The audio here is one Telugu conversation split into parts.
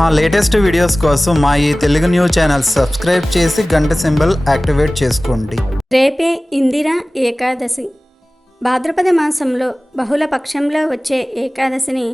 మా లేటెస్ట్ వీడియోస్ కోసం మా ఈ తెలుగు న్యూస్ ఛానల్ సబ్స్క్రైబ్ చేసి గంట సింబల్ యాక్టివేట్ చేసుకోండి. రేపే ఇందిరా ఏకాదశి. భాద్రపద మాసంలో బహుళ పక్షంలో వచ్చే ఏకాదశిని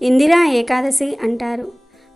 ఇందిరా ఏకాదశి అంటారు.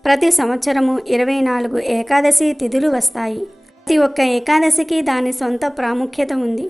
ప్రతి సంవత్సరము ఇరవై నాలుగు ఏకాదశి తిథులు వస్తాయి. ప్రతి ఒక్క ఏకాదశికి దాని సొంత ప్రాముఖ్యత ఉంది.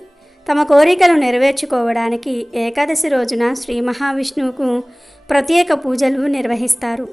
తమ కోరికలు నెరవేర్చుకోవడానికి ఏకాదశి రోజున శ్రీ మహావిష్ణువుకు ప్రత్యేక పూజలు నిర్వహిస్తారు.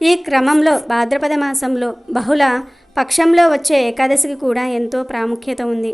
ఈ క్రమంలో భాద్రపద మాసంలో బహుళ పక్షంలో వచ్చే ఏకాదశికి కూడా ఎంతో ప్రాముఖ్యత ఉంది.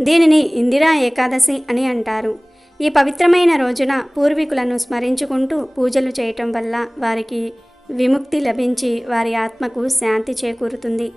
దీనిని ఇందిరా ఏకాదశి అని అంటారు. ఈ పవిత్రమైన రోజున పూర్వీకులను స్మరించుకుంటూ పూజలు చేయటం వల్ల వారికి విముక్తి లభించి వారి ఆత్మకు శాంతి చేకూరుతుంది.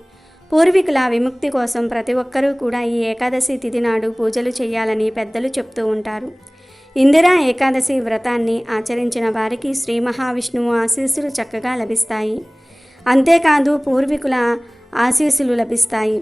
పూర్వీకుల విముక్తి కోసం ప్రతి ఒక్కరూ కూడా ఈ ఏకాదశి తిథి నాడు పూజలు చేయాలని పెద్దలు చెప్తూ ఉంటారు. ఇందిరా ఏకాదశి వ్రతాన్ని ఆచరించిన వారికి శ్రీ మహావిష్ణువు ఆశీస్సులు చక్కగా లభిస్తాయి. అంతేకాదు పూర్వీకుల ఆశీస్సులు లభిస్తాయి.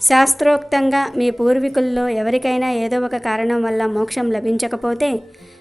శాస్త్రోక్తంగా మీ పూర్వీకుల్లో ఎవరికైనా ఏదో ఒక కారణం వల్ల మోక్షం లభించకపోతే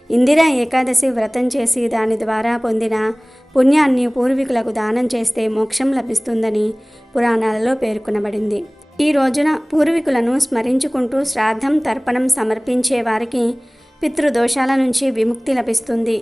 ఇందిరా ఏకాదశి వ్రతం చేసి దాని ద్వారా పొందిన పుణ్యాన్ని పూర్వీకులకు దానం చేస్తే మోక్షం లభిస్తుందని పురాణాలలో పేర్కొనబడింది. ఈ రోజున పూర్వీకులను స్మరించుకుంటూ శ్రాద్ధం తర్పణం సమర్పించే వారికి పితృదోషాల నుంచి విముక్తి లభిస్తుంది.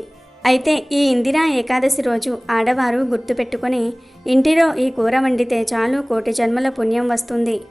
అయితే ఈ ఇందిరా ఏకాదశి రోజు ఆడవారు గుర్తుపెట్టుకొని ఇంటిలో ఈ కూర వండితే చాలు కోటి జన్మల పుణ్యం వస్తుంది.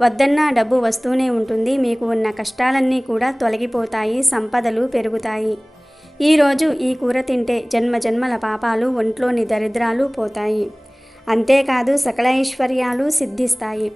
వద్దన్నా డబ్బు వస్తూనే ఉంటుంది. మీకు ఉన్న కష్టాలన్నీ కూడా తొలగిపోతాయి సంపదలు పెరుగుతాయి. ఈరోజు ఈ కూర తింటే జన్మ జన్మల పాపాలు ఒంట్లోని దరిద్రాలు పోతాయి. అంతేకాదు సకల ఐశ్వర్యాలు సిద్ధిస్తాయి.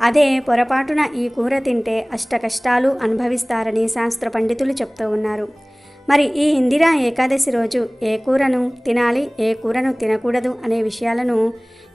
అదే పొరపాటున ఈ కూర తింటే అష్ట కష్టాలు అనుభవిస్తారని శాస్త్ర పండితులు చెప్తూ ఉన్నారు. మరి ఈ ఇందిరా ఏకాదశి రోజు ఏ కూరను తినాలి ఏ కూరను తినకూడదు అనే విషయాలను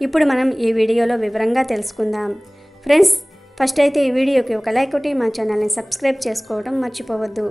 ఇప్పుడు మనం ఈ వీడియోలో వివరంగా తెలుసుకుందాం. ఫ్రెండ్స్ ఫస్ట్ అయితే ఈ వీడియోకి ఒక లైక్ ఒకటి మా ఛానల్ని సబ్స్క్రైబ్ చేసుకోవడం మర్చిపోవద్దు.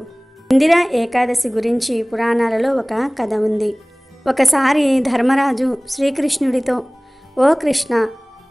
ఇందిరా ఏకాదశి గురించి పురాణాలలో ఒక కథ ఉంది. ఒకసారి ధర్మరాజు శ్రీకృష్ణుడితో ఓ కృష్ణ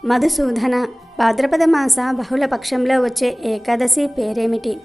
మధుసూదన భాద్రపద మాస బహుళ పక్షంలో వచ్చే ఏకాదశి పేరేమిటి?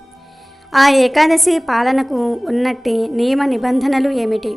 ఆ ఏకాదశి పాలనకు ఉన్నట్టి నియమ నిబంధనలు ఏమిటి?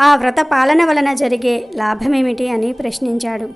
ఆ వ్రత పాలన వలన జరిగే లాభమేమిటి అని ప్రశ్నించాడు.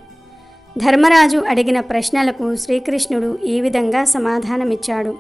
ధర్మరాజు అడిగిన ప్రశ్నలకు శ్రీకృష్ణుడు ఈ విధంగా సమాధానమిచ్చాడు.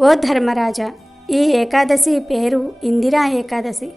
ఓ ధర్మరాజా ఈ ఏకాదశి పేరు ఇందిరా ఏకాదశి.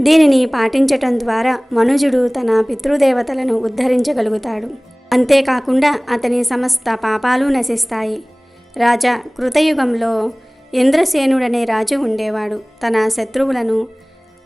దీనిని పాటించటం ద్వారా మనుజుడు తన పితృదేవతలను ఉద్ధరించగలుగుతాడు. అంతేకాకుండా అతని సమస్త పాపాలు నశిస్తాయి. రాజా కృతయుగంలో ఇంద్రసేనుడనే రాజు ఉండేవాడు. తన శత్రువులను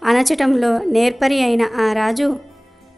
అణచటంలో నేర్పరి అయిన ఆ రాజు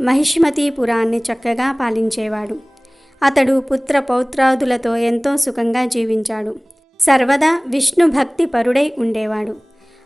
మహిష్మతీపురాన్ని చక్కగా పాలించేవాడు. అతడు పుత్ర పౌత్రాదులతో ఎంతో సుఖంగా జీవించాడు. సర్వదా విష్ణు భక్తి పరుడై ఉండేవాడు.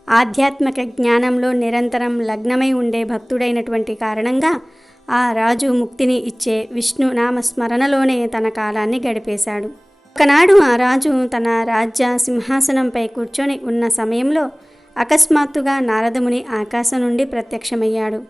ఆధ్యాత్మిక జ్ఞానంలో నిరంతరం లగ్నమై ఉండే భక్తుడైనటువంటి కారణంగా ఆ రాజు ముక్తిని ఇచ్చే విష్ణు నామస్మరణలోనే తన కాలాన్ని గడిపేశాడు. ఒకనాడు ఆ రాజు తన రాజ్య సింహాసనంపై కూర్చొని ఉన్న సమయంలో అకస్మాత్తుగా నారదముని ఆకాశం నుండి ప్రత్యక్షమయ్యాడు.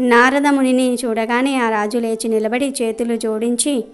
నారదమునిని చూడగానే ఆ రాజు లేచి నిలబడి చేతులు జోడించి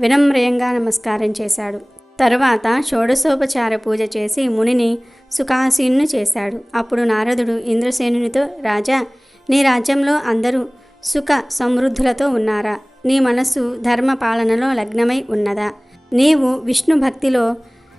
వినమ్రయంగా నమస్కారం చేశాడు. తరువాత షోడశోపచార పూజ చేసి మునిని సుఖాసీన్ను చేశాడు. అప్పుడు నారదుడు ఇంద్రసేనునితో రాజా నీ రాజ్యంలో అందరూ సుఖ సమృద్ధులతో ఉన్నారా? నీ మనస్సు ధర్మ పాలనలో లగ్నమై ఉన్నదా? నీవు విష్ణు భక్తిలో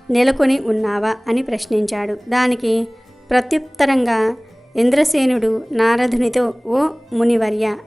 నెలకొని ఉన్నావా? అని ప్రశ్నించాడు. దానికి ప్రత్యుత్తరంగా ఇంద్రసేనుడు నారదునితో ఓ మునివర్య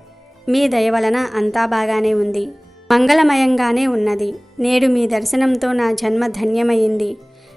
మీ దయవలన అంతా బాగానే ఉంది. మంగళమయంగానే ఉన్నది. నేడు మీ దర్శనంతో నా జన్మ ధన్యమైంది.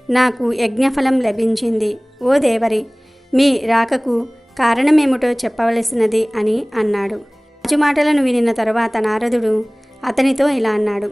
నాకు యజ్ఞఫలం లభించింది. ఓ దేవరి మీ రాకకు కారణమేమిటో చెప్పవలసినది అని అన్నాడు. రాజు మాటలను వినిన తరువాత నారదుడు అతనితో ఇలా అన్నాడు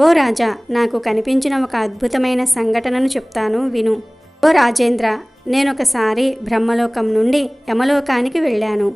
ఓ రాజా నాకు కనిపించిన ఒక అద్భుతమైన సంఘటనను చెప్తాను విను. ఓ రాజేంద్ర నేనొకసారి బ్రహ్మలోకం నుండి యమలోకానికి వెళ్ళాను.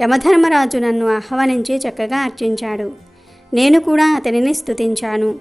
యమధర్మరాజు నన్ను ఆహ్వానించి చక్కగా అర్చించాడు. నేను కూడా అతనిని స్తుతించాను.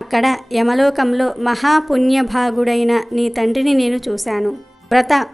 అక్కడ యమలోకంలో మహాపుణ్యభాగుడైన నీ తండ్రిని నేను చూశాను. వ్రత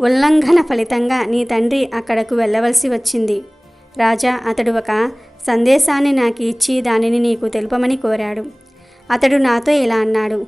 ఉల్లంఘన ఫలితంగా నీ తండ్రి అక్కడకు వెళ్ళవలసి వచ్చింది. రాజా అతడు ఒక సందేశాన్ని నాకు ఇచ్చి దానిని నీకు తెలుపమని కోరాడు. అతడు నాతో ఇలా అన్నాడు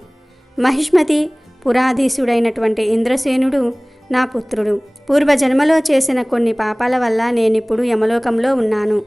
మహిష్మతి పురాధీసుడైనటువంటి ఇంద్రసేనుడు నా పుత్రుడు. పూర్వజన్మలో చేసిన కొన్ని పాపాల వల్ల నేనిప్పుడు యమలోకంలో ఉన్నాను.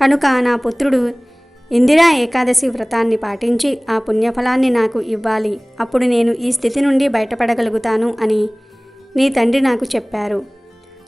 కనుక నా పుత్రుడు ఇందిరా ఏకాదశి వ్రతాన్ని పాటించి ఆ పుణ్యఫలాన్ని నాకు ఇవ్వాలి. అప్పుడు నేను ఈ స్థితి నుండి బయటపడగలుగుతాను అని నీ తండ్రి నాకు చెప్పారు.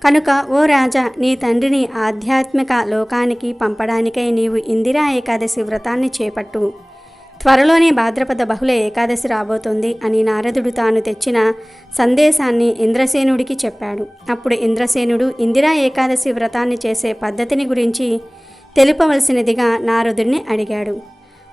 కనుక ఓ రాజా నీ తండ్రిని ఆధ్యాత్మిక లోకానికి పంపడానికై నీవు ఇందిరా ఏకాదశి వ్రతాన్ని చేపట్టు. త్వరలోనే భాద్రపద బహుళ ఏకాదశి రాబోతోంది అని నారదుడు తాను తెచ్చిన సందేశాన్ని ఇంద్రసేనుడికి చెప్పాడు. అప్పుడు ఇంద్రసేనుడు ఇందిరా ఏకాదశి వ్రతాన్ని చేసే పద్ధతిని గురించి తెలుపవలసినదిగా నారదుడిని అడిగాడు.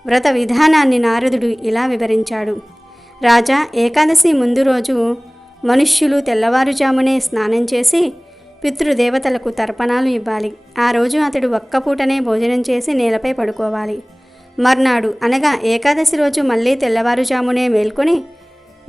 వ్రత విధానాన్ని నారదుడు ఇలా వివరించాడు. రాజా ఏకాదశి ముందు రోజు మనుష్యులు తెల్లవారుజామునే స్నానం చేసి పితృదేవతలకు తర్పణాలు ఇవ్వాలి. ఆ రోజు అతడు ఒక్క పూటనే భోజనం చేసి నేలపై పడుకోవాలి. మర్నాడు అనగా ఏకాదశి రోజు మళ్ళీ తెల్లవారుజామునే మేల్కొని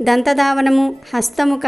దంతధావనము హస్తముఖ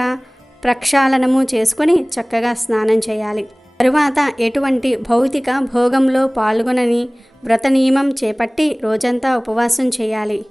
ప్రక్షాళనము చేసుకొని చక్కగా స్నానం చేయాలి. తరువాత ఎటువంటి భౌతిక భోగంలో పాల్గొనని వ్రత నియమం చేపట్టి రోజంతా ఉపవాసం చేయాలి.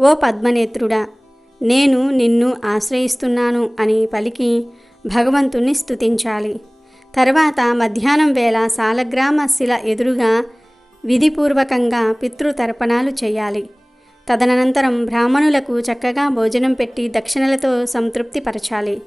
ఓ పద్మనేత్రుడా నేను నిన్ను ఆశ్రయిస్తున్నాను అని పలికి భగవంతుణ్ణి స్తుతించాలి. తర్వాత మధ్యాహ్నం వేళ సాలగ్రామ శిల ఎదురుగా విధిపూర్వకంగా పితృతర్పణాలు చేయాలి. తదనంతరం బ్రాహ్మణులకు చక్కగా భోజనం పెట్టి దక్షిణలతో సంతృప్తిపరచాలి.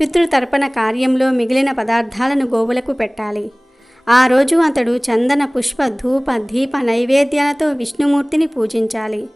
పితృతర్పణ కార్యంలో మిగిలిన పదార్థాలను గోవులకు పెట్టాలి. ఆ రోజు అతడు చందన పుష్ప ధూప దీప నైవేద్యాలతో విష్ణుమూర్తిని పూజించాలి.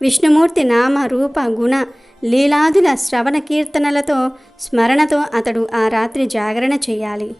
విష్ణుమూర్తి నామ రూప గుణ లీలాదుల శ్రవణ కీర్తనలతో స్మరణతో అతడు ఆ రాత్రి జాగరణ చేయాలి.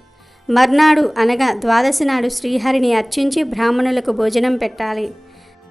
మర్నాడు అనగా ద్వాదశి నాడు శ్రీహరిని అర్చించి బ్రాహ్మణులకు భోజనం పెట్టాలి.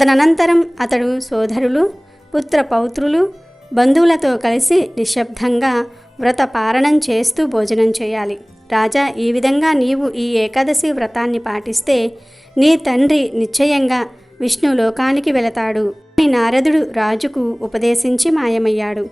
తదనంతరం అతడు సోదరులు పుత్ర పౌత్రులు బంధువులతో కలిసి నిశ్శబ్దంగా వ్రత పారణం చేస్తూ భోజనం చేయాలి. రాజా ఈ విధంగా నీవు ఈ ఏకాదశి వ్రతాన్ని పాటిస్తే నీ తండ్రి నిశ్చయంగా విష్ణు లోకానికి వెళతాడు. నారదుడు రాజుకు ఉపదేశించి మాయమయ్యాడు.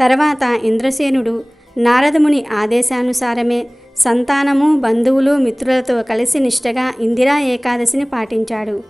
తర్వాత ఇంద్రసేనుడు నారదముని ఆదేశానుసారమే సంతానము బంధువులు మిత్రులతో కలిసి నిష్టగా ఇందిరా ఏకాదశిని పాటించాడు.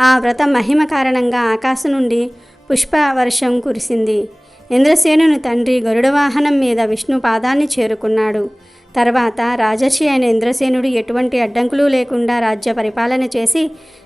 ఆ వ్రత మహిమ కారణంగా ఆకాశం నుండి పుష్పవర్షం కురిసింది. ఇంద్రసేనుని తండ్రి గరుడ వాహనం మీద విష్ణు పాదాన్ని చేరుకున్నాడు. తర్వాత రాజర్షి అయిన ఇంద్రసేనుడు ఎటువంటి అడ్డంకులు లేకుండా రాజ్య పరిపాలన చేసి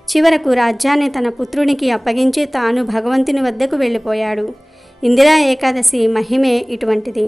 చివరకు రాజ్యాన్ని తన పుత్రునికి అప్పగించి తాను భగవంతుని వద్దకు వెళ్ళిపోయాడు. ఇందిరా ఏకాదశి మహిమే ఇటువంటిది.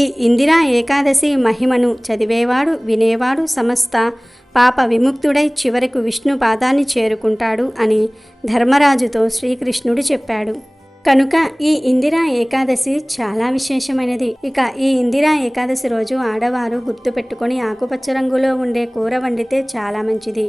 ఈ ఇందిరా ఏకాదశి మహిమను చదివేవాడు వినేవాడు సమస్త పాప విముక్తుడై చివరకు విష్ణు పాదాన్ని చేరుకుంటాడు అని ధర్మరాజుతో శ్రీకృష్ణుడు చెప్పాడు. కనుక ఈ ఇందిరా ఏకాదశి చాలా విశేషమైనది. ఇక ఈ ఇందిరా ఏకాదశి రోజు ఆడవారు గుర్తుపెట్టుకొని ఆకుపచ్చ రంగులో ఉండే కూర వండితే చాలా మంచిది.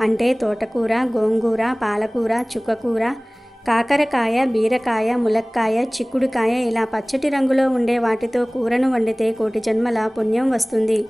అంటే తోటకూర గోంగూర పాలకూర చుక్కకూర కాకరకాయ బీరకాయ ములక్కాయ చిక్కుడుకాయ ఇలా పచ్చటి రంగులో ఉండే వాటితో కూరను వండితే కోటి జన్మల పుణ్యం వస్తుంది.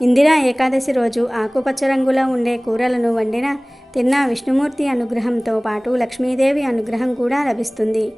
ఇందిరా ఏకాదశి రోజు ఆకుపచ్చ రంగులో ఉండే కూరలను వండిన తిన్న విష్ణుమూర్తి అనుగ్రహంతో పాటు లక్ష్మీదేవి అనుగ్రహం కూడా లభిస్తుంది.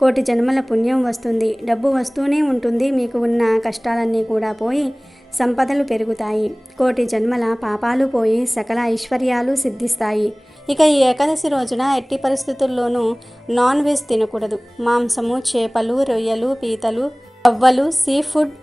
కోటి జన్మల పుణ్యం వస్తుంది. డబ్బు వస్తూనే ఉంటుంది. మీకు ఉన్న కష్టాలన్నీ కూడా పోయి సంపదలు పెరుగుతాయి. కోటి జన్మల పాపాలు పోయి సకల ఐశ్వర్యాలు సిద్ధిస్తాయి. ఇక ఈ ఏకాదశి రోజున ఎట్టి పరిస్థితుల్లోనూ నాన్ వెజ్ తినకూడదు. మాంసము చేపలు రొయ్యలు పీతలు అవ్వలు సీ ఫుడ్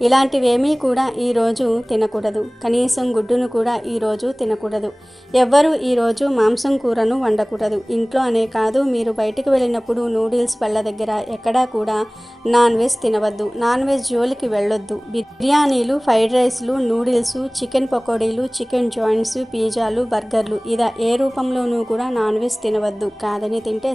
ఇలాంటివేమీ కూడా ఈరోజు తినకూడదు. కనీసం గుడ్డును కూడా ఈరోజు తినకూడదు. ఎవ్వరూ ఈరోజు మాంసం కూరను వండకూడదు. ఇంట్లో అనే కాదు మీరు బయటకు వెళ్ళినప్పుడు నూడిల్స్ పళ్ళ దగ్గర ఎక్కడా కూడా నాన్ వెజ్ తినవద్దు. నాన్ వెజ్ జోలికి వెళ్ళొద్దు. బిర్యానీలు ఫ్రైడ్ రైస్లు నూడిల్స్ చికెన్ పకోడీలు చికెన్ జాయింట్స్ పిజ్జాలు బర్గర్లు ఇలా ఏ రూపంలోనూ కూడా నాన్ వెజ్ తినవద్దు. కాదని తింటే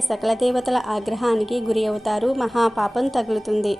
సకల దేవతల ఆగ్రహానికి గురి అవుతారు. మహాపాపం తగులుతుంది.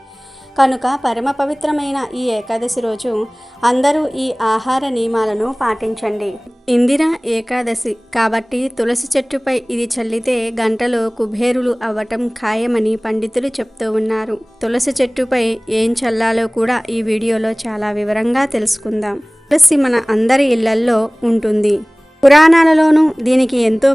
కనుక పరమ పవిత్రమైన ఈ ఏకాదశి రోజు అందరూ ఈ ఆహార నియమాలను పాటించండి. ఇందిర ఏకాదశి కాబట్టి తులసి చెట్టుపై ఇది చల్లితే గంటలో కుబేరులు అవ్వటం ఖాయమని పండితులు చెప్తూ ఉన్నారు. తులసి చెట్టుపై ఏం చల్లాలో కూడా ఈ వీడియోలో చాలా వివరంగా తెలుసుకుందాం. తులసి మన అందరి ఇళ్ళల్లో ఉంటుంది. పురాణాలలోనూ దీనికి ఎంతో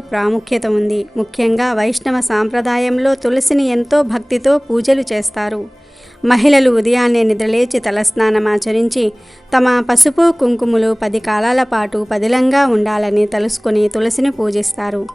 ప్రాముఖ్యత ఉంది. ముఖ్యంగా వైష్ణవ సాంప్రదాయంలో తులసిని ఎంతో భక్తితో పూజలు చేస్తారు. మహిళలు ఉదయాన్నే నిద్రలేచి తలస్నానం ఆచరించి తమ పసుపు కుంకుమలు పది కాలాల పాటు పదిలంగా ఉండాలని తలుసుకొని తులసిని పూజిస్తారు.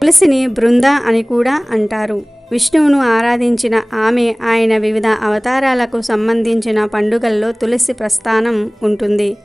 తులసిని బృంద అని కూడా అంటారు. విష్ణువును ఆరాధించిన ఆమె ఆయన వివిధ అవతారాలకు సంబంధించిన పండుగల్లో తులసి ప్రస్థానం ఉంటుంది.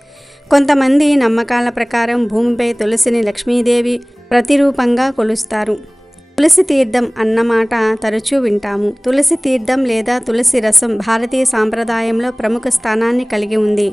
కొంతమంది నమ్మకాల ప్రకారం భూమిపై తులసిని లక్ష్మీదేవి ప్రతిరూపంగా కొలుస్తారు. తులసి తీర్థం అన్నమాట తరచూ వింటాము. తులసి తీర్థం లేదా తులసి రసం భారతీయ సాంప్రదాయంలో ప్రముఖ స్థానాన్ని కలిగి ఉంది.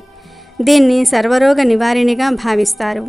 దీన్ని సర్వరోగ నివారిణిగా భావిస్తారు.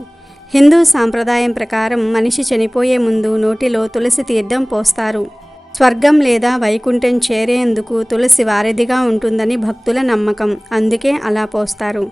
హిందూ సాంప్రదాయం ప్రకారం మనిషి చనిపోయే ముందు నోటిలో తులసి తీర్థం పోస్తారు. స్వర్గం లేదా వైకుంఠం చేరేందుకు తులసి వారధిగా ఉంటుందని భక్తుల నమ్మకం. అందుకే అలా పోస్తారు.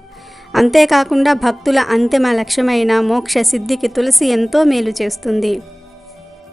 అంతేకాకుండా భక్తుల అంతిమ లక్ష్యమైన మోక్ష సిద్ధికి తులసి ఎంతో మేలు చేస్తుంది.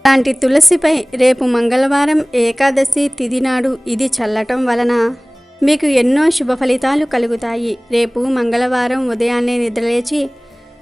అలాంటి తులసిపై రేపు మంగళవారం ఏకాదశి తిథి నాడు ఇది చల్లటం వలన మీకు ఎన్నో శుభ ఫలితాలు కలుగుతాయి. రేపు మంగళవారం ఉదయాన్నే నిద్రలేచి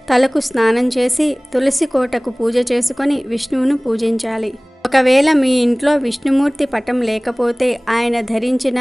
తలకు స్నానం చేసి తులసి కోటకు పూజ చేసుకొని విష్ణువును పూజించాలి. ఒకవేళ మీ ఇంట్లో విష్ణుమూర్తి పటం లేకపోతే ఆయన ధరించిన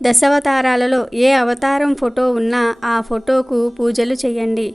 దశావతారాలలో ఏ అవతారం ఫోటో ఉన్నా ఆ ఫోటోకు పూజలు చేయండి.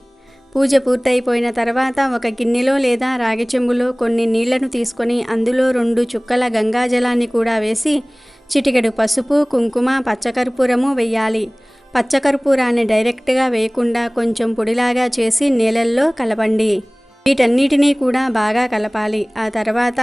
పూజ పూర్తయిపోయిన తర్వాత ఒక గిన్నెలో లేదా రాగి చెంబులో కొన్ని నీళ్ళను తీసుకొని అందులో రెండు చుక్కల గంగాజలాన్ని కూడా వేసి చిటికెడు పసుపు కుంకుమ పచ్చకర్పూరము వెయ్యాలి. పచ్చకర్పూరాన్ని డైరెక్ట్గా వేయకుండా కొంచెం పొడిలాగా చేసి నీళ్ళల్లో కలపండి. వీటన్నిటినీ కూడా బాగా కలపాలి. ఆ తర్వాత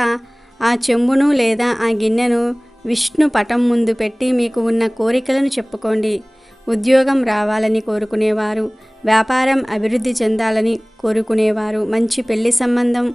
ఆ చెంబును లేదా ఆ గిన్నెను విష్ణు పటం ముందు పెట్టి మీకు ఉన్న కోరికలను చెప్పుకోండి. ఉద్యోగం రావాలని కోరుకునేవారు. వ్యాపారం అభివృద్ధి చెందాలని కోరుకునేవారు. మంచి పెళ్ళి సంబంధం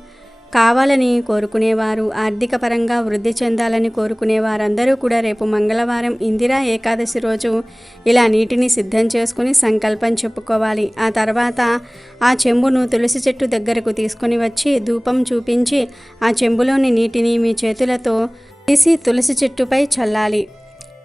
కావాలని కోరుకునేవారు. ఆర్థిక పరంగా వృద్ధి చెందాలని కోరుకునేవారందరూ కూడా రేపు మంగళవారం ఇందిరా ఏకాదశి రోజు ఇలా నీటిని సిద్ధం చేసుకుని సంకల్పం చెప్పుకోవాలి. ఆ తర్వాత ఆ చెంబును తులసి చెట్టు దగ్గరకు తీసుకొని వచ్చి ధూపం చూపించి ఆ చెంబులోని నీటిని మీ చేతులతో తీసి తులసి చెట్టుపై చల్లాలి.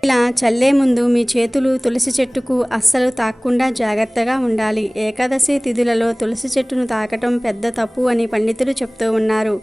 ఇలా చల్లే ముందు మీ చేతులు తులసి చెట్టుకు అస్సలు తాకకుండా జాగ్రత్తగా ఉండాలి. ఏకాదశి తిథులలో తులసి చెట్టును తాకటం పెద్ద తప్పు అని పండితులు చెప్తూ ఉన్నారు.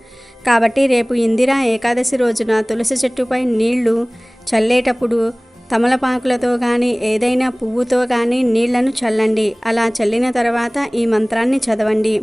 కాబట్టి రేపు ఇందిరా ఏకాదశి రోజున తులసి చెట్టుపై నీళ్ళు చల్లేటప్పుడు తమలపాకులతో కానీ ఏదైనా పువ్వుతో కానీ నీళ్ళను చల్లండి. అలా చల్లిన తర్వాత ఈ మంత్రాన్ని చదవండి.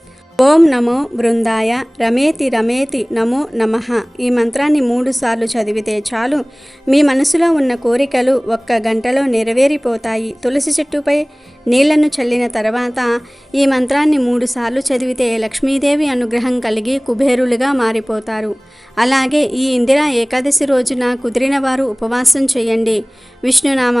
ఓం నమో బృందాయ రమేతి రమేతి నమో నమః. ఈ మంత్రాన్ని మూడుసార్లు చదివితే చాలు. మీ మనసులో ఉన్న కోరికలు ఒక్క గంటలో నెరవేరిపోతాయి. తులసి చెట్టుపై నీళ్ళను చల్లిన తర్వాత ఈ మంత్రాన్ని మూడుసార్లు చదివితే లక్ష్మీదేవి అనుగ్రహం కలిగి కుబేరులుగా మారిపోతారు. అలాగే ఈ ఇందిరా ఏకాదశి రోజున కుదిరిన వారు ఉపవాసం చేయండి. విష్ణునామ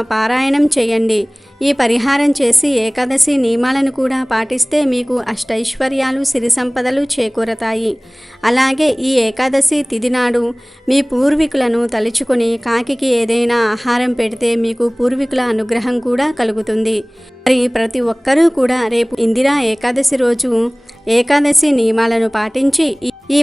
పారాయణం చేయండి. ఈ పరిహారం చేసి ఏకాదశి నియమాలను కూడా పాటిస్తే మీకు అష్టైశ్వర్యాలు సిరి సంపదలు చేకూరతాయి. అలాగే ఈ ఏకాదశి తిదినాడు మీ పూర్వీకులను తలుచుకొని కాకికి ఏదైనా ఆహారం పెడితే మీకు పూర్వీకుల అనుగ్రహం కూడా కలుగుతుంది. మరి ప్రతి ఒక్కరూ కూడా రేపు ఇందిరా ఏకాదశి రోజు ఏకాదశి నియమాలను పాటించి ఈ-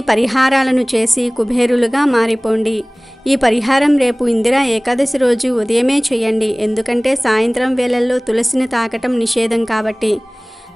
పరిహారాలను చేసి కుబేరులుగా మారిపోండి. ఈ పరిహారం రేపు ఇందిరా ఏకాదశి రోజు ఉదయమే చేయండి. ఎందుకంటే సాయంత్రం వేళల్లో తులసిని తాకటం నిషేధం కాబట్టి.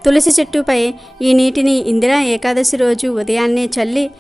తులసి చెట్టుపై ఈ నీటిని ఇందిరా ఏకాదశి రోజు ఉదయాన్నే చల్లి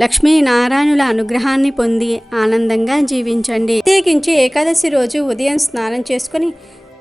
లక్ష్మీనారాయణుల అనుగ్రహాన్ని పొంది ఆనందంగా జీవించండి. ప్రత్యేకించి ఏకాదశి రోజు ఉదయం స్నానం చేసుకుని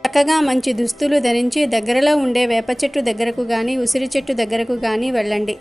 చక్కగా మంచి దుస్తులు ధరించి దగ్గరలో ఉండే వేప చెట్టు దగ్గరకు కానీ ఉసిరి చెట్టు దగ్గరకు కానీ వెళ్ళండి.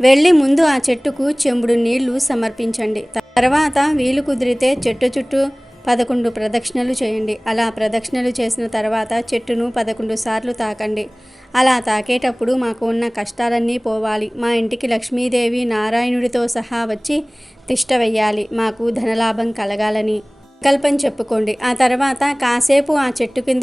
వెళ్ళి ముందు ఆ చెట్టుకు చెంబుడు నీళ్ళు సమర్పించండి. తర్వాత వీలు కుదిరితే చెట్టు చుట్టూ పదకొండు ప్రదక్షిణలు చేయండి. అలా ప్రదక్షిణలు చేసిన తర్వాత చెట్టును పదకొండు సార్లు తాకండి. అలా తాకేటప్పుడు మాకు ఉన్న కష్టాలన్నీ పోవాలి. మా ఇంటికి లక్ష్మీదేవి నారాయణుడితో సహా వచ్చి తిష్ట వెయ్యాలి మాకు ధనలాభం కలగాలని. సంకల్పం చెప్పుకోండి. ఆ తర్వాత కాసేపు ఆ చెట్టు కింద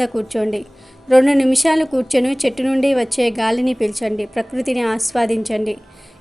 కూర్చోండి. రెండు నిమిషాలు కూర్చొని చెట్టు నుండి వచ్చే గాలిని పీల్చండి. ప్రకృతిని ఆస్వాదించండి.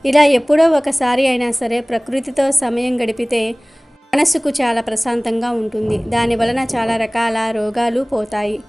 ఇలా ఎప్పుడో ఒకసారి అయినా సరే ప్రకృతితో సమయం గడిపితే మనసుకు చాలా ప్రశాంతంగా ఉంటుంది. దాని వలన చాలా రకాల రోగాలు పోతాయి.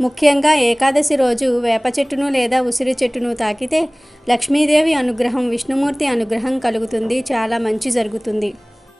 ముఖ్యంగా ఏకాదశి రోజు వేప చెట్టును లేదా ఉసిరి చెట్టును తాకితే లక్ష్మీదేవి అనుగ్రహం విష్ణుమూర్తి అనుగ్రహం కలుగుతుంది. చాలా మంచి జరుగుతుంది.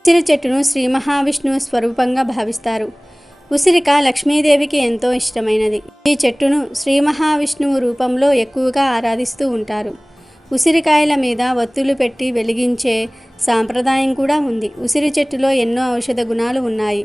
ఉసిరి చెట్టును శ్రీ మహావిష్ణువు స్వరూపంగా భావిస్తారు. ఉసిరిక లక్ష్మీదేవికి ఎంతో ఇష్టమైనది. ఈ చెట్టును శ్రీ మహావిష్ణువు రూపంలో ఎక్కువగా ఆరాధిస్తూ ఉంటారు. ఉసిరికాయల మీద ఒత్తులు పెట్టి వెలిగించే సాంప్రదాయం కూడా ఉంది. ఉసిరి చెట్టులో ఎన్నో ఔషధ గుణాలు ఉన్నాయి.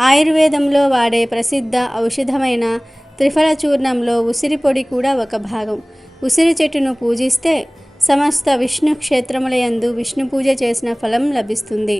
ఆయుర్వేదంలో వాడే ప్రసిద్ధ ఔషధమైన త్రిఫల చూర్ణంలో ఉసిరి పొడి కూడా ఒక భాగం. ఉసిరి చెట్టును పూజిస్తే సమస్త విష్ణు క్షేత్రములయందు విష్ణు పూజ చేసిన ఫలం లభిస్తుంది.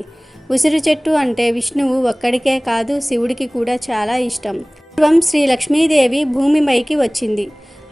ఉసిరి చెట్టు అంటే విష్ణువు ఒక్కడికే కాదు శివుడికి కూడా చాలా ఇష్టం. పూర్వం శ్రీ లక్ష్మీదేవి భూమిపైకి వచ్చింది.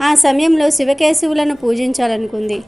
ఆ సమయంలో శివకేశవులను పూజించాలనుకుంది.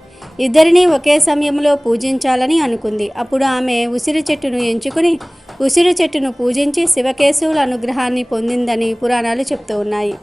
ఇద్దరిని ఒకే సమయంలో పూజించాలని అనుకుంది. అప్పుడు ఆమె ఉసిరి చెట్టును ఎంచుకుని ఉసిరి చెట్టును పూజించి శివకేశవుల అనుగ్రహాన్ని పొందిందని పురాణాలు చెప్తూ ఉన్నాయి.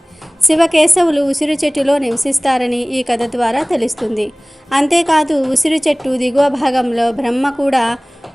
శివకేశవులు ఉసిరి చెట్టులో నివసిస్తారని ఈ కథ ద్వారా తెలుస్తుంది. అంతేకాదు ఉసిరి చెట్టు దిగువ భాగంలో బ్రహ్మ కూడా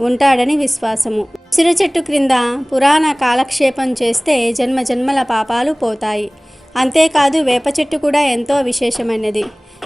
ఉంటాడని విశ్వాసము. ఉసిరి చెట్టు క్రింద పురాణ కాలక్షేపం చేస్తే జన్మ జన్మల పాపాలు పోతాయి. అంతేకాదు వేప చెట్టు కూడా ఎంతో విశేషమైనది.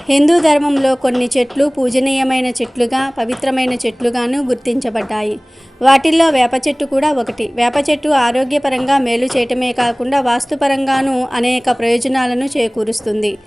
హిందూ ధర్మంలో కొన్ని చెట్లు పూజనీయమైన చెట్లుగా పవిత్రమైన చెట్లుగాను గుర్తించబడ్డాయి. వాటిల్లో వేప చెట్టు కూడా ఒకటి. వేప చెట్టు ఆరోగ్యపరంగా మేలు చేయటమే కాకుండా వాస్తుపరంగాను అనేక ప్రయోజనాలను చేకూరుస్తుంది.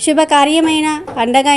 శుభకార్యమైన పండగ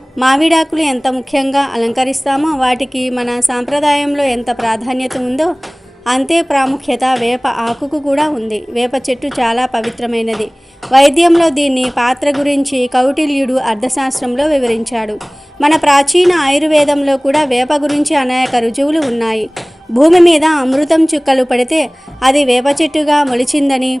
మావిడాకులు ఎంత ముఖ్యంగా అలంకరిస్తామో వాటికి మన సాంప్రదాయంలో ఎంత ప్రాధాన్యత ఉందో అంతే ప్రాముఖ్యత వేప ఆకుకు కూడా ఉంది. వేప చెట్టు చాలా పవిత్రమైనది. వైద్యంలో దీన్ని పాత్ర గురించి కౌటిల్యుడు అర్థశాస్త్రంలో వివరించాడు. మన ప్రాచీన ఆయుర్వేదంలో కూడా వేప గురించి అనేక రుజువులు ఉన్నాయి. భూమి మీద అమృతం చుక్కలు పడితే అది వేప చెట్టుగా మొలిచిందని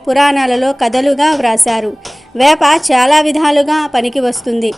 పురాణాలలో కథలుగా వ్రాశారు. వేప చాలా విధాలుగా పనికి వస్తుంది.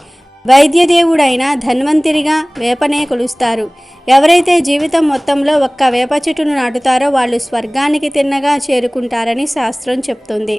వైద్యదేవుడైన ధన్వంతరిగా వేపనే కొలుస్తారు. ఎవరైతే జీవితం మొత్తంలో ఒక్క వేప చెట్టును నాటుతారో వాళ్ళు స్వర్గానికి తిన్నగా చేరుకుంటారని శాస్త్రం చెప్తుంది.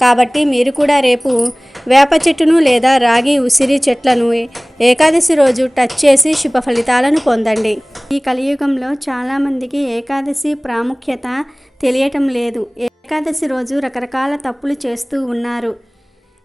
కాబట్టి మీరు కూడా రేపు వేప చెట్టును లేదా రాగి ఉసిరి చెట్లను ఏకాదశి రోజు టచ్ చేసి శుభ ఫలితాలను పొందండి. ఈ కలియుగంలో చాలామందికి ఏకాదశి ప్రాముఖ్యత తెలియటం లేదు. ఏకాదశి రోజు రకరకాల తప్పులు చేస్తూ ఉన్నారు.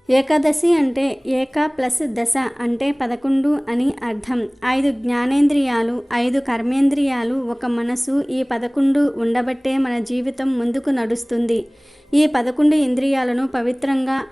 ఏకాదశి అంటే ఏక ప్లస్ దశ అంటే పదకొండు అని అర్థం. ఐదు జ్ఞానేంద్రియాలు ఐదు కర్మేంద్రియాలు ఒక మనసు ఈ పదకొండు ఉండబట్టే మన జీవితం ముందుకు నడుస్తుంది. ఈ పదకొండు ఇంద్రియాలను పవిత్రంగా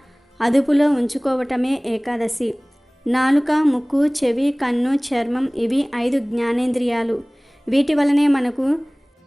అదుపులో ఉంచుకోవటమే ఏకాదశి. నాలుక ముక్కు చెవి కన్ను చర్మం ఇవి ఐదు జ్ఞానేంద్రియాలు. వీటి వలనే మనకు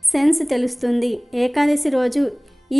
సెన్స్ తెలుస్తుంది. ఏకాదశి రోజు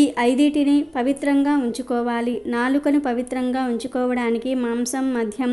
ఈ ఐదిటిని పవిత్రంగా ఉంచుకోవాలి. నాలుకను పవిత్రంగా ఉంచుకోవడానికి మాంసం మద్యం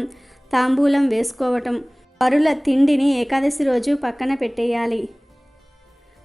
తాంబూలం వేసుకోవటం పరుల తిండిని ఏకాదశి రోజు పక్కన పెట్టేయాలి.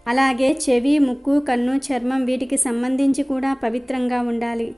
అలాగే చెవి ముక్కు కన్ను చర్మం వీటికి సంబంధించి కూడా పవిత్రంగా ఉండాలి.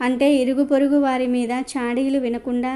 అంటే ఇరుగు పొరుగు వారి మీద చాడీలు వినకుండా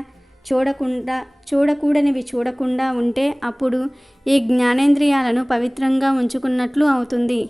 చూడకుండా చూడకూడనివి చూడకుండా ఉంటే అప్పుడు ఈ జ్ఞానేంద్రియాలను పవిత్రంగా ఉంచుకున్నట్లు అవుతుంది.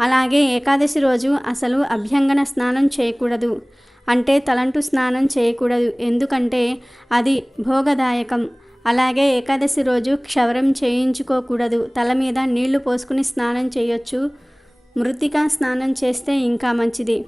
అలాగే ఏకాదశి రోజు అసలు అభ్యంగన స్నానం చేయకూడదు. అంటే తలంటు స్నానం చేయకూడదు. ఎందుకంటే అది భోగదాయకం. అలాగే ఏకాదశి రోజు క్షవరం చేయించుకోకూడదు. తల మీద నీళ్ళు పోసుకుని స్నానం చేయొచ్చు. మృతికా స్నానం చేస్తే ఇంకా మంచిది.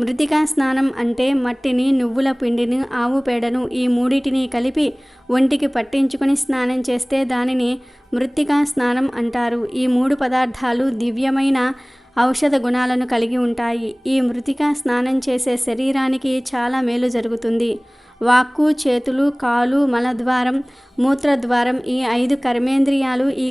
మృతికా స్నానం అంటే మట్టిని నువ్వుల పిండిని ఆవు పేడను ఈ మూడిటిని కలిపి ఒంటికి పట్టించుకొని స్నానం చేస్తే దానిని మృతికా స్నానం అంటారు. ఈ మూడు పదార్థాలు దివ్యమైన ఔషధ గుణాలను కలిగి ఉంటాయి. ఈ మృతిక స్నానం చేసే శరీరానికి చాలా మేలు జరుగుతుంది. వాక్కు చేతులు కాలు మలద్వారం మూత్రద్వారం ఈ ఐదు కర్మేంద్రియాలు ఈ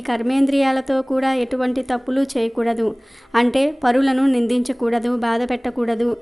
కర్మేంద్రియాలతో కూడా ఎటువంటి తప్పులు చేయకూడదు. అంటే పరులను నిందించకూడదు బాధ పెట్టకూడదు.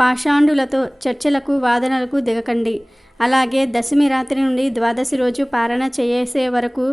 పాషాండులతో చర్చలకు వాదనలకు దిగకండి. అలాగే దశమి రాత్రి నుండి ద్వాదశి రోజు పారణ చేసే వరకు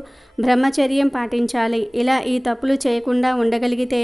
బ్రహ్మచర్యం పాటించాలి. ఇలా ఈ తప్పులు చేయకుండా ఉండగలిగితే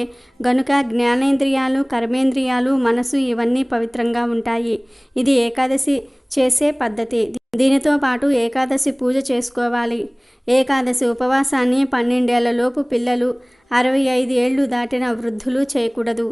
గనుక జ్ఞానేంద్రియాలు కర్మేంద్రియాలు మనసు ఇవన్నీ పవిత్రంగా ఉంటాయి. ఇది ఏకాదశి చేసే పద్ధతి. దీనితో పాటు ఏకాదశి పూజ చేసుకోవాలి. ఏకాదశి ఉపవాసాన్ని పన్నెండేళ్ళలోపు పిల్లలు అరవై ఐదు ఏళ్ళు దాటిన వృద్ధులు చేయకూడదు.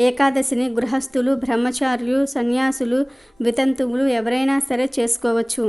ఏకాదశిని గృహస్థులు బ్రహ్మచారులు సన్యాసులు వితంతువులు ఎవరైనా సరే చేసుకోవచ్చు.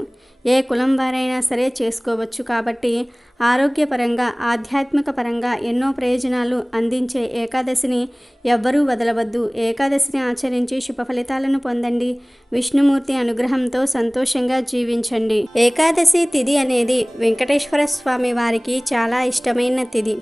ఏ కులం వారైనా సరే చేసుకోవచ్చు. కాబట్టి ఆరోగ్యపరంగా ఆధ్యాత్మిక పరంగా ఎన్నో ప్రయోజనాలు అందించే ఏకాదశిని ఎవ్వరూ వదలవద్దు. ఏకాదశిని ఆచరించి శుభ ఫలితాలను పొందండి. విష్ణుమూర్తి అనుగ్రహంతో సంతోషంగా జీవించండి. ఏకాదశి తిథి అనేది వెంకటేశ్వర స్వామి వారికి చాలా ఇష్టమైన తిథి.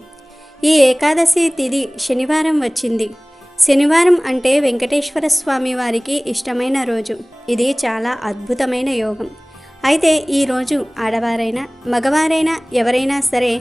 ఈ ఏకాదశి తిథి శనివారం వచ్చింది. శనివారం అంటే వెంకటేశ్వర స్వామి వారికి ఇష్టమైన రోజు. ఇది చాలా అద్భుతమైన యోగం. అయితే ఈరోజు ఆడవారైనా మగవారైనా ఎవరైనా సరే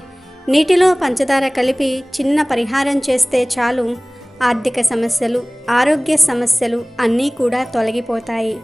నీటిలో పంచదార కలిపి చిన్న పరిహారం చేస్తే చాలు. ఆర్థిక సమస్యలు ఆరోగ్య సమస్యలు అన్నీ కూడా తొలగిపోతాయి.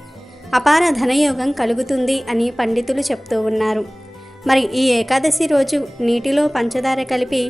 అపార ధనయోగం కలుగుతుంది అని పండితులు చెప్తూ ఉన్నారు. మరి ఈ ఏకాదశి రోజు నీటిలో పంచదార కలిపి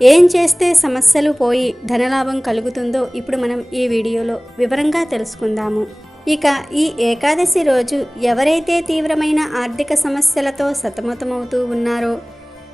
ఏం చేస్తే సమస్యలు పోయి ధనలాభం కలుగుతుందో ఇప్పుడు మనం ఈ వీడియోలో వివరంగా తెలుసుకుందాము. ఇక ఈ ఏకాదశి రోజు ఎవరైతే తీవ్రమైన ఆర్థిక సమస్యలతో సతమతమవుతూ ఉన్నారో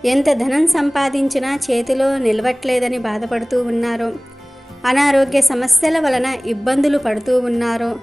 ఎంత ధనం సంపాదించినా చేతిలో నిలవట్లేదని బాధపడుతూ ఉన్నారో అనారోగ్య సమస్యల వలన ఇబ్బందులు పడుతూ ఉన్నారో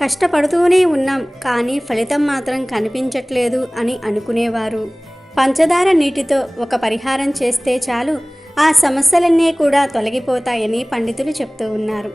కష్టపడుతూనే ఉన్నాం కానీ ఫలితం మాత్రం కనిపించట్లేదు అని అనుకునేవారు. పంచదార నీటితో ఒక పరిహారం చేస్తే చాలు ఆ సమస్యలన్నీ కూడా తొలగిపోతాయని పండితులు చెప్తూ ఉన్నారు.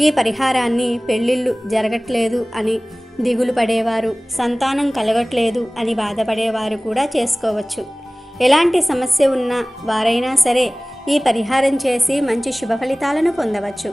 ఈ పరిహారాన్ని పెళ్ళిళ్ళు జరగట్లేదు అని దిగులు పడేవారు సంతానం కలగట్లేదు అని బాధపడేవారు కూడా చేసుకోవచ్చు. ఎలాంటి సమస్య ఉన్న వారైనా సరే ఈ పరిహారం చేసి మంచి శుభ ఫలితాలను పొందవచ్చు.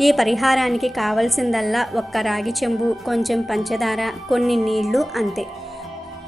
ఈ పరిహారానికి కావలసిందల్లా ఒక్క రాగి చెంబు కొంచెం పంచదార కొన్ని నీళ్ళు అంతే.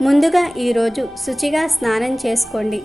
ముందుగా ఈరోజు శుచిగా స్నానం చేసుకోండి.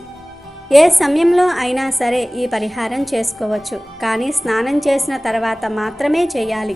ఏ సమయంలో అయినా సరే ఈ పరిహారం చేసుకోవచ్చు కానీ స్నానం చేసిన తర్వాత మాత్రమే చేయాలి.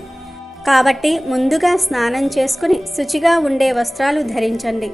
కాబట్టి ముందుగా స్నానం చేసుకుని శుచిగా ఉండే వస్త్రాలు ధరించండి.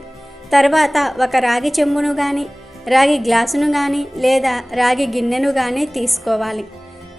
తర్వాత ఒక రాగి చెంబును కానీ రాగి గ్లాసును కానీ లేదా రాగి గిన్నెను కానీ తీసుకోవాలి.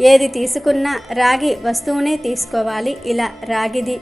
ఏది తీసుకున్నా రాగి వస్తువునే తీసుకోవాలి. ఇలా రాగిది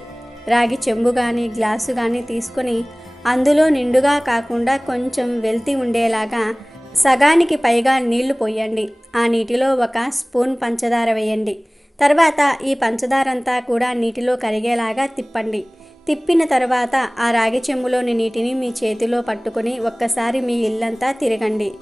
రాగి చెంబు కానీ గ్లాసు కానీ తీసుకొని అందులో నిండుగా కాకుండా కొంచెం వెల్తి ఉండేలాగా సగానికి పైగా నీళ్ళు పోయండి. ఆ నీటిలో ఒక స్పూన్ పంచదార వేయండి. తర్వాత ఈ పంచదార అంతా కూడా నీటిలో కరిగేలాగా తిప్పండి. తిప్పిన తర్వాత ఆ రాగి చెంబులోని నీటిని మీ చేతిలో పట్టుకొని ఒక్కసారి మీ ఇల్లంతా తిరగండి.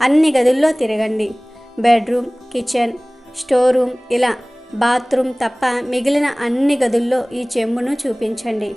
అన్ని గదుల్లో తిరగండి. బెడ్రూమ్ కిచెన్ స్టోర్ రూమ్ ఇలా బాత్రూమ్ తప్ప మిగిలిన అన్ని గదుల్లో ఈ చెంబును చూపించండి.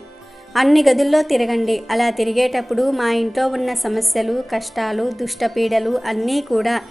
అన్ని గదుల్లో తిరగండి. అలా తిరిగేటప్పుడు మా ఇంట్లో ఉన్న సమస్యలు కష్టాలు దుష్టపీడలు అన్నీ కూడా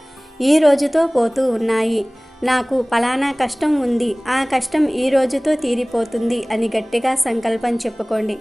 ఈ రోజుతో పోతూ ఉన్నాయి. నాకు పలానా కష్టం ఉంది. ఆ కష్టం ఈ రోజుతో తీరిపోతుంది అని గట్టిగా సంకల్పం చెప్పుకోండి.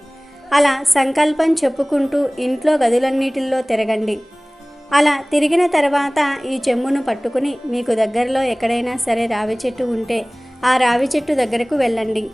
అలా సంకల్పం చెప్పుకుంటూ ఇంట్లో గదులన్నిటిల్లో తిరగండి. అలా తిరిగిన తర్వాత ఈ చెమ్మును పట్టుకుని మీకు దగ్గరలో ఎక్కడైనా సరే రావి చెట్టు ఉంటే ఆ రావి చెట్టు దగ్గరకు వెళ్ళండి.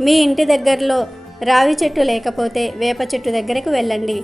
మీ ఇంటి దగ్గరలో రావి చెట్టు లేకపోతే వేప చెట్టు దగ్గరకు వెళ్ళండి.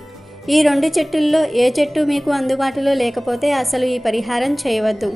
ఈ రెండు చెట్టుల్లో ఏ చెట్టు మీకు అందుబాటులో లేకపోతే అసలు ఈ పరిహారం చేయవద్దు.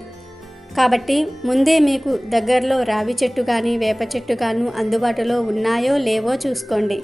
కాబట్టి ముందే మీకు దగ్గరలో రావి చెట్టు కానీ వేప చెట్టు కాను అందుబాటులో ఉన్నాయో లేవో చూసుకోండి.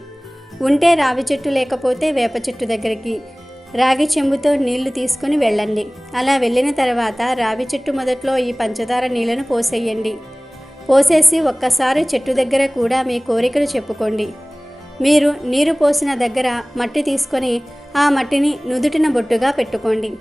ఉంటే రావి చెట్టు లేకపోతే వేప చెట్టు దగ్గరికి రాగి చెంబుతో నీళ్ళు తీసుకుని వెళ్ళండి. అలా వెళ్ళిన తర్వాత రావి చెట్టు మొదట్లో ఈ పంచదార నీళ్ళను పోసేయండి. పోసేసి ఒక్కసారి చెట్టు దగ్గర కూడా మీ కోరికలు చెప్పుకోండి. మీరు నీరు పోసిన దగ్గర మట్టి తీసుకొని ఆ మట్టిని నుదుటిన బొట్టుగా పెట్టుకోండి.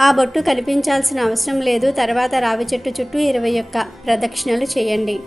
ఆ బొట్టు కనిపించాల్సిన అవసరం లేదు. తర్వాత రావి చెట్టు చుట్టూ ఇరవై ఒక్క ప్రదక్షిణలు చేయండి.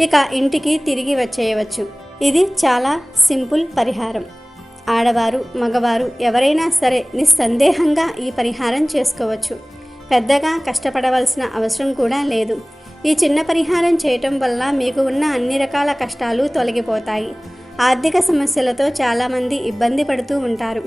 ఇక ఇంటికి తిరిగి వచ్చేయవచ్చు. ఇది చాలా సింపుల్ పరిహారం. ఆడవారు మగవారు ఎవరైనా సరే నిస్సందేహంగా ఈ పరిహారం చేసుకోవచ్చు. పెద్దగా కష్టపడవలసిన అవసరం కూడా లేదు. ఈ చిన్న పరిహారం చేయటం వల్ల మీకు ఉన్న అన్ని రకాల కష్టాలు తొలగిపోతాయి. ఆర్థిక సమస్యలతో చాలామంది ఇబ్బంది పడుతూ ఉంటారు.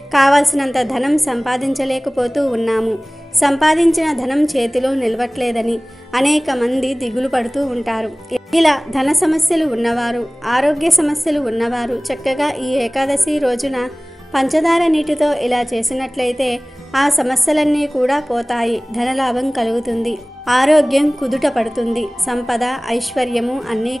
కావాల్సినంత ధనం సంపాదించలేకపోతూ ఉన్నాము. సంపాదించిన ధనం చేతిలో నిలవట్లేదని అనేక మంది దిగులు పడుతూ ఉంటారు. ఇలా ధన సమస్యలు ఉన్నవారు ఆరోగ్య సమస్యలు ఉన్నవారు చక్కగా ఈ ఏకాదశి రోజున పంచదార నీటితో ఇలా చేసినట్లయితే ఆ సమస్యలన్నీ కూడా పోతాయి. ధనలాభం కలుగుతుంది. ఆరోగ్యం కుదుట పడుతుంది. సంపద ఐశ్వర్యము అన్నీ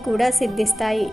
కూడా సిద్ధిస్తాయి.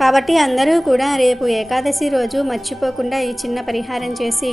కాబట్టి అందరూ కూడా రేపు ఏకాదశి రోజు మర్చిపోకుండా ఈ చిన్న పరిహారం చేసి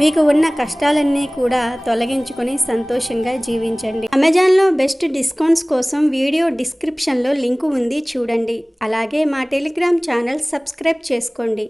మీకు ఉన్న కష్టాలన్నీ కూడా తొలగించుకొని సంతోషంగా జీవించండి. అమెజాన్లో బెస్ట్ డిస్కౌంట్స్ కోసం వీడియో డిస్క్రిప్షన్లో లింకు ఉంది చూడండి. అలాగే మా టెలిగ్రామ్ ఛానల్ సబ్స్క్రైబ్ చేసుకోండి.